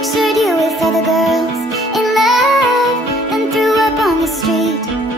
pictured you with other girls in love and threw up on the street.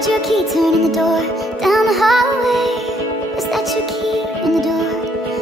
that your key turning the door down the hallway? Is that your key in the door?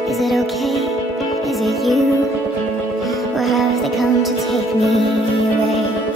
Is it okay? Is it you? Or have they come to take me away?